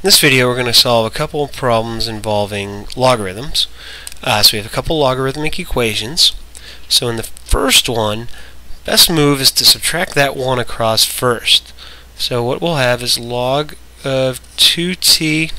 In this video we're going to solve a couple of problems involving logarithms. Uh, so we have a couple logarithmic equations. So in the first one, best move is to subtract that 1 across first. So what we'll have is log of 2t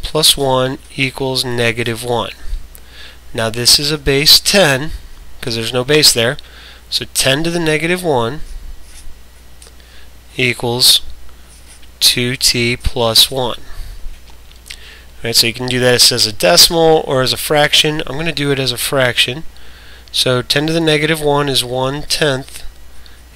plus 1 equals negative 1. Now this is a base 10, because there's no base there. So 10 to the negative 1 equals 2t plus 1. Alright, so you can do that as a decimal or as a fraction. I'm going to do it as a fraction. So 10 to the negative 1 is 1 tenth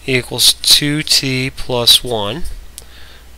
equals 2t plus 1.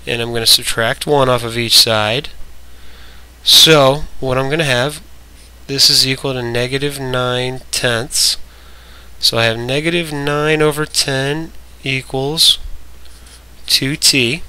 And I'm going to subtract 1 off of each side. So what I'm going to have, this is equal to negative 9 tenths. So I have negative 9 over 10 equals 2t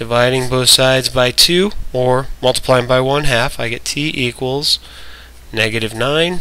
dividing both sides by 2 or multiplying by 1 half I get t equals negative 9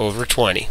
over 20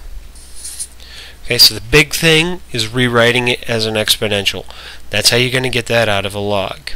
okay so the big thing is rewriting it as an exponential. That's how you're going to get that out of a log.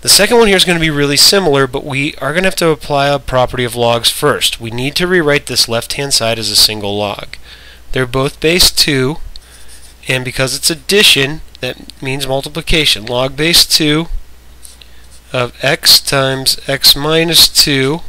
The second one here is going to be really similar but we are going to have to apply a property of logs first. We need to rewrite this left hand side as a single log. They're both base 2 and because it's addition that means multiplication. Log base 2 of x times x minus 2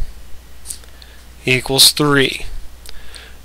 equals 3.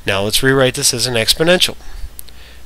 Now let's rewrite this as an exponential.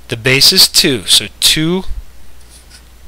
The base is 2, so 2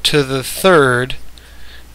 to the third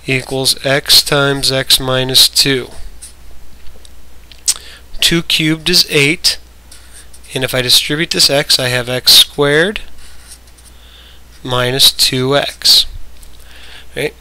equals x times x minus 2. 2 cubed is 8, and if I distribute this x, I have x squared minus 2x. Right?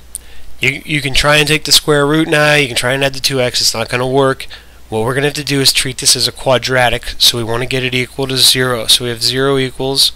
You, you can try and take the square root now, you can try and add the 2x, it's not going to work. What we're going to have to do is treat this as a quadratic, so we want to get it equal to 0. So we have 0 equals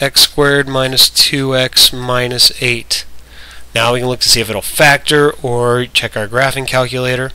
x squared minus 2x minus 8. Now we can look to see if it'll factor or check our graphing calculator.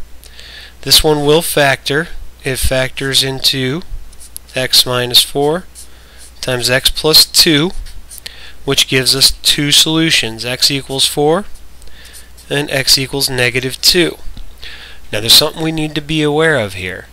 This one will factor. It factors into x minus 4 times x plus 2 which gives us two solutions, x equals 4 and x equals negative 2. Now there's something we need to be aware of here.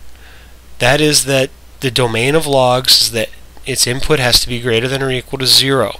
That is that the domain of logs is that its input has to be greater than or equal to 0.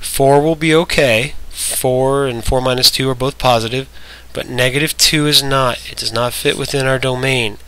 4 will be okay. 4 and 4 minus 2 are both positive, but negative 2 is not. It does not fit within our domain.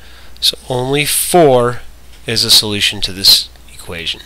So only 4 is a solution to this equation.